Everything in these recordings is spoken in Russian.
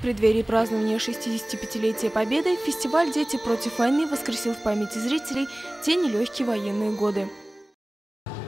В преддверии празднования 65-летия Победы фестиваль «Дети против войны» воскресил в памяти зрителей те нелегкие военные годы.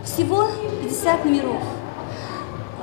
Всего 50 номеров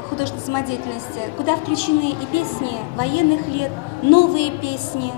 художественной самодеятельности, куда включены и песни военных лет, новые песни.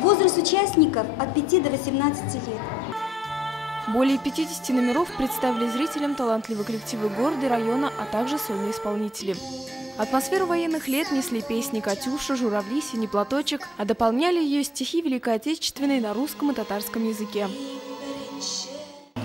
Возраст участников от 5 до 18 лет. Более 50 номеров представили зрителям талантливые коллективы города и района, а также сольные исполнители. Атмосферу военных лет несли песни «Катюша», «Журавли», «Синий платочек», а дополняли ее стихи Великой Отечественной на русском и татарском языке.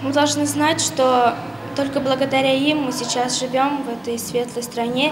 Мы должны знать, что только благодаря им мы сейчас живем в этой светлой стране.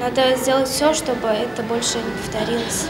Надо сделать все, чтобы это больше не повторилось.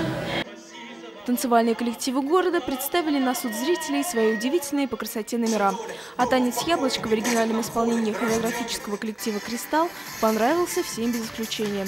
Танцевальные коллективы города представили на суд зрителей свои удивительные по красоте номера. А танец «Яблочко» в оригинальном исполнении хореографического коллектива «Кристалл» понравился всем без исключения.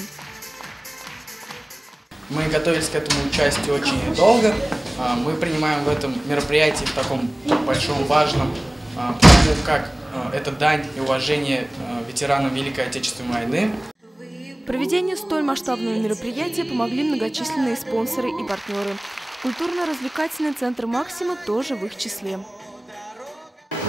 Мы готовились к этому участию очень долго. А, мы принимаем в этом мероприятии в таком большом, важном, а, потому как а, это дань и уважение ветеранам Великой Отечественной войны. Проведению столь масштабного мероприятия помогли многочисленные спонсоры и партнеры. Культурно-развлекательный центр «Максима» тоже в их числе.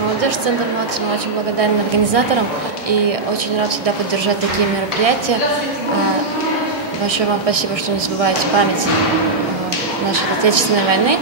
Молодежь Центр Максима очень благодарен организаторам и очень рад всегда поддержать такие мероприятия. А, большое вам спасибо, что не забываете память а, нашей Отечественной войны.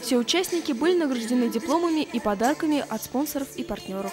Все участники были награждены дипломами и подарками от спонсоров и партнеров.